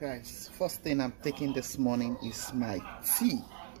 Guys, first thing I'm taking this morning is my tea.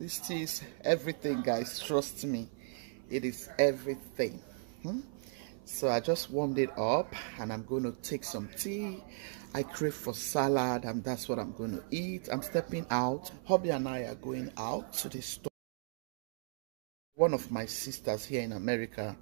this tea is everything, guys. Trust me, it is everything. Hmm? So I just warmed it up and I'm going to take some tea. I crave for salad and that's what I'm going to eat. I'm stepping out. Hobby and I are going out to the store. One of my sisters here in America,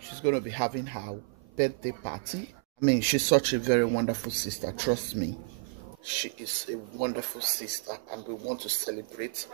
she's going to be having her birthday party I mean, she's such a very wonderful sister, trust me. She is a wonderful sister, and we want to celebrate.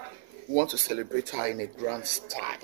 We want to celebrate her in a grand style.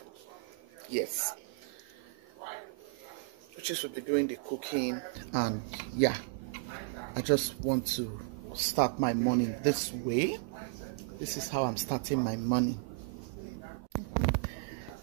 Yes. Which will be doing the cooking, and yeah, I just want to start my morning this way. This is how I'm starting my morning.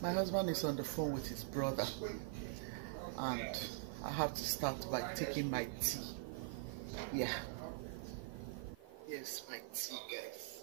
My husband is on the phone with his brother, and I have to start by taking my tea. Yeah. Yes, my tea, guys.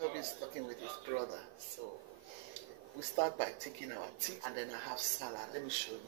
Hubby's talking with his brother, so we start by taking our tea and then I have salad. Let me show you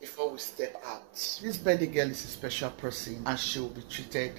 before we step out. This birthday girl is a special person and she will be treated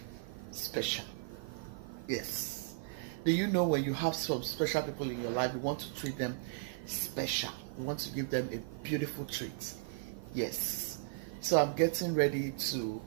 special. Yes. Do you know when you have some special people in your life, you want to treat them special? You want to give them a beautiful treat. Yes. So I'm getting ready to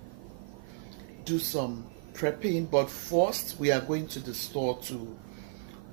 do some prepping, but first we are going to the store to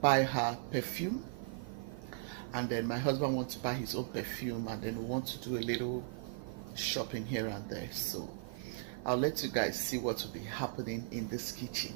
buy her perfume. And then my husband wants to buy his own perfume, and then we want to do a little shopping here and there. So I'll let you guys see what will be happening in this kitchen.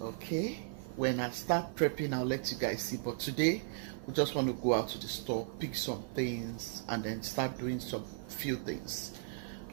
Okay? When I start prepping, I'll let you guys see. But today, we just want to go out to the store, pick some things, and then start doing some few things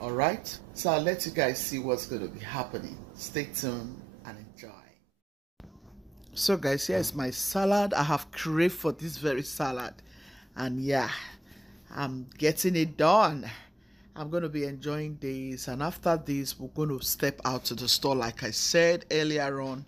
all right so i'll let you guys see what's going to be happening. Stay tuned and enjoy. So guys here's my salad i have craved for this very salad. And yeah i'm getting it done. I'm going to be enjoying this. And after this we're going to step out to the store like i said earlier on.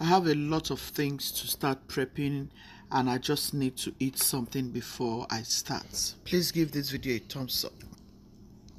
I have a lot of things to start prepping and i just need to eat something before i start. Please give this video a thumbs up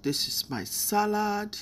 this is my salad.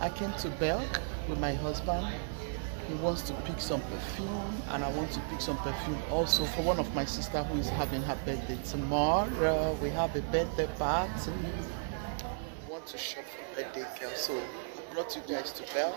I came to Belk with my husband he wants to pick some perfume and I want to pick some perfume also for one of my sister who is having her birthday tomorrow. We have a birthday party. I want to shop for birthday girl so I brought you guys to Belk.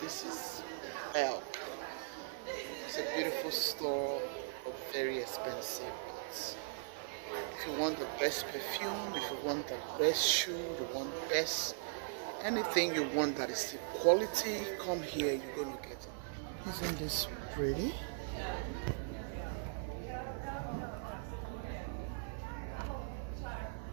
This is Belk. It's a beautiful store but very expensive. If you want the best perfume, if you want the best shoe, you want best anything you want that is quality come here you're gonna get it. Isn't this pretty?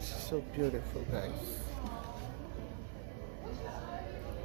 So beautiful guys.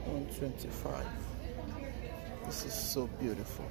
125 this is so beautiful.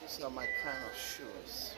These are my kind of shoes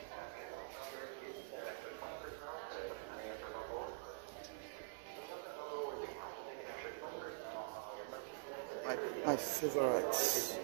favorites.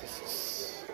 This is.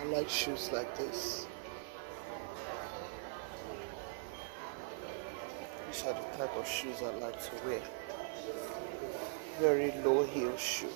I like shoes like this. These are the type of shoes I like to wear. Very low heel shoe.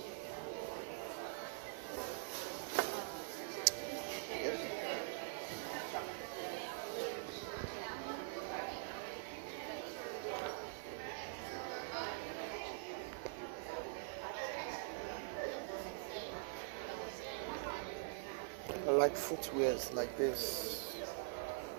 I like footwears like this.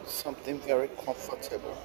Something very comfortable.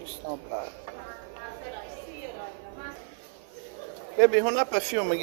It's not bad. Baby, hon har parfym och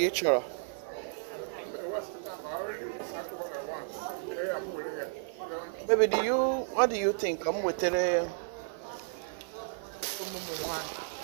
Baby, do you, what do you think? I'm with it.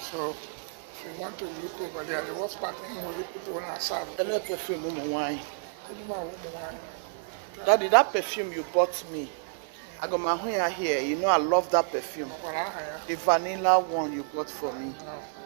So if you want to look over there, the worst part in will people when I serve. I love perfume, woman wine. Daddy, that perfume you bought me. I got my hair here. You know I love that perfume. The vanilla one you bought for me. No.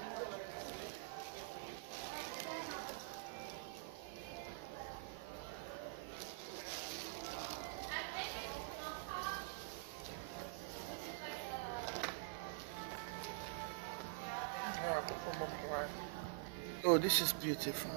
Oh, this is beautiful.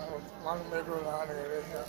Man made roll on it here.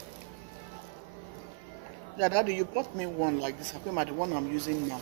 Yeah, Daddy, you bought me one like this. I think the one I'm using now.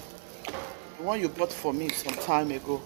The one you bought for me some time ago.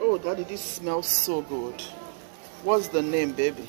Oh, Daddy, this smells so good. What's the name, baby?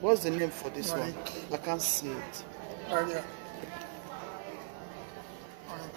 What's the name for this one? I can't see it. Right here. Alright.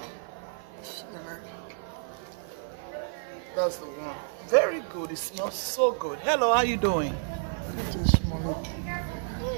That's the one. Very good. It smells so good. Hello, how you doing? It is Monique.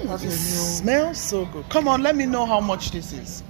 That's It smells so good. Come on, let me know how much this is.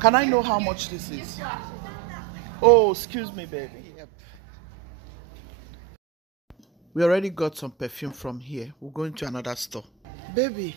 Can I know how much this is? Oh, excuse me, baby. Yep. We already got some perfume from here. We're going to another store. Baby,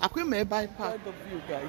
I may buy part. of you guys.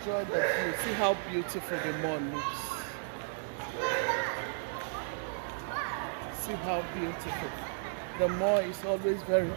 Enjoy the view. See how beautiful the mall looks. See how beautiful. The mall is always very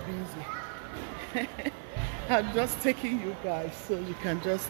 busy. I'm just taking you guys so you can just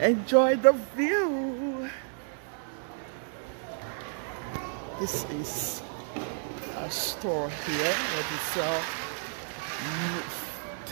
enjoy the view. This is a store here where they sell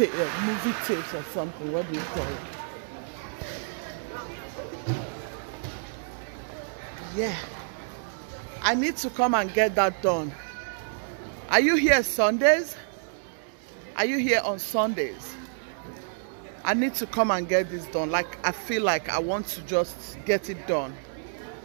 uh, movie tapes or something. What do you call it? Yeah. I need to come and get that done. Are you here Sundays? Are you here on Sundays? I need to come and get this done. Like I feel like I want to just get it done.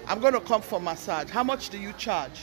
I'm gonna come for massage. How much do you charge?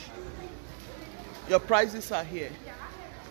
Your prices are here.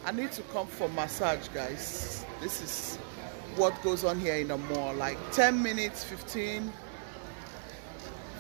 I need to come for massage, guys. This is what goes on here in the mall. Like 10 minutes, 15,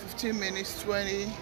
15 minutes, 20,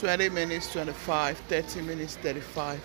20 minutes, 25, 30 minutes, 35,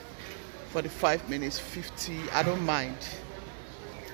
45 minutes, 50. I don't mind.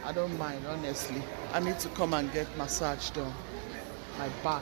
I don't mind, honestly. I need to come and get massage done. My back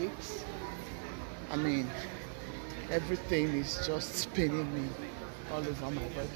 aches. I mean, everything is just spinning me all over my body.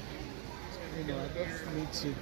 You know, I just need to.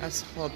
That's hobby.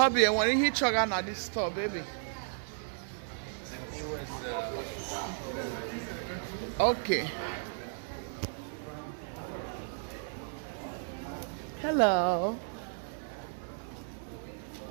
Hobby, and when you hit sugar at this store, baby. Okay. Hello.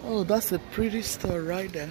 Oh, that's a pretty store right there.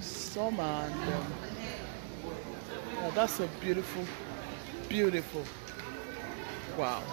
Summer and um, that's a beautiful, beautiful. Wow.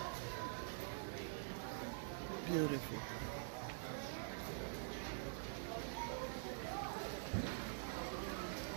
Beautiful.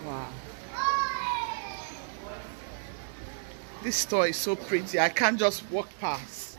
Wow. This store is so pretty. I can't just walk past.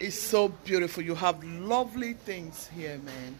It's so beautiful. You have lovely things here, man.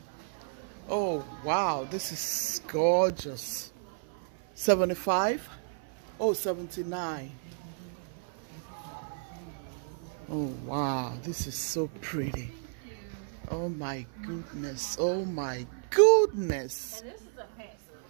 Oh, wow. This is gorgeous. 75? Oh, 79. Oh, wow. This is so pretty. Oh, my goodness. Oh, my goodness.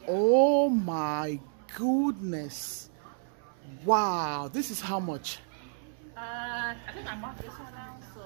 Oh, my goodness. Wow. This is how much? Uh, I think I marked this one down, so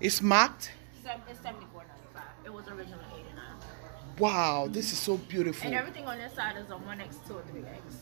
It's marked? it's seventy four ninety five. It was originally eighty nine. Wow. This is so beautiful. And everything on this side is a one X, two, or three X.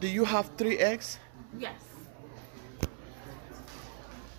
Do you have 3X? Yes.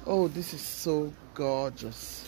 Oh, this is so gorgeous.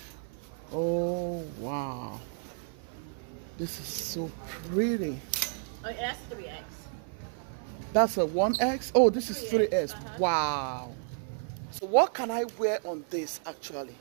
Oh, wow. This is so pretty. Oh, that's three X. That's a 1X? Oh, this is 3X, uh-huh. Wow. So what can I wear on this actually?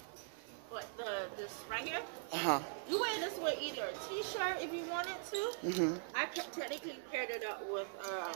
What the this right here? Uh-huh. You wear this with either a T-shirt if you wanted to. Mm-hmm. I ca- technically paired it up with um,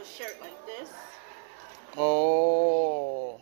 a shirt like this. Oh.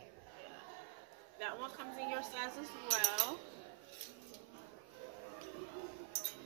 That one comes in your size as well.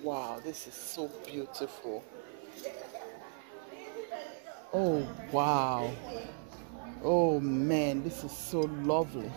Wow, this is so beautiful. Oh, wow. Oh, man, this is so lovely.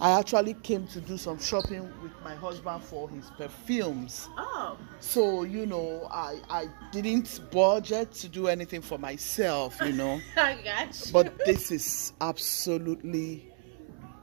I actually came to do some shopping with my husband for his perfumes. Oh, So, you know, I, I didn't budget to do anything for myself, you know. I got you. But this is absolutely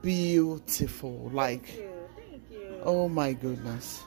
beautiful. Like, Thank you. Thank you. Oh my goodness.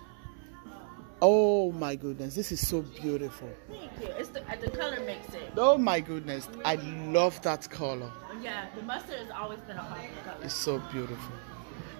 Oh my goodness. This is so beautiful. Thank you. It's the, uh, the color makes it. Oh my goodness. I love that color. Yeah, the mustard has always been a popular color. It's so beautiful.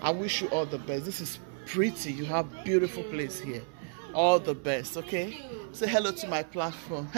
I wish you all the best. This is pretty. You have beautiful place here. All the best, okay? Say hello to my platform.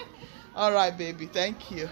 all right, baby. Thank you.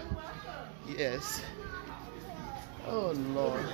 Yes. Oh Lord.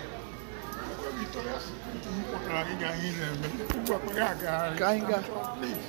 Victoria Secret m kpọtara gị gaa ihe na-eme ugbu a kpere agagharị Ka anyị gaa. Please,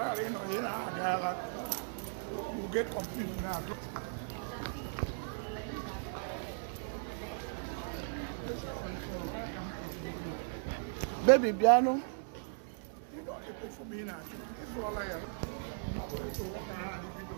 agharị nọ ihe na-agaghala you get confused now Baby, piano. You don't need to for me now. It's all I have. I'm going to walk around the video.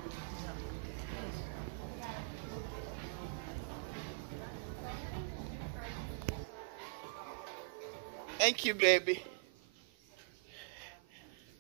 Thank you, baby.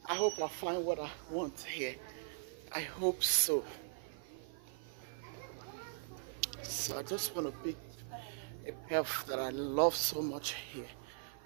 I hope I find what I want here. I hope so. So I just want to pick a perf that I love so much here.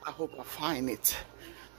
I hope I find it.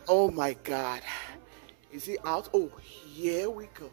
Oh my God. Is it out? Oh, here we go.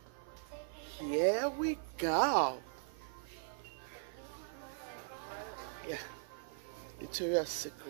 Here we go. Yeah. Victoria's Secret.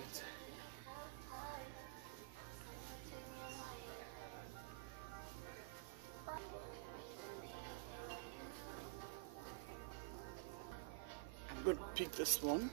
Going to pick this one.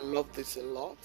I love this a lot.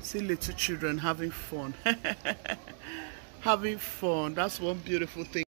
See little children having fun. having fun. That's one beautiful thing.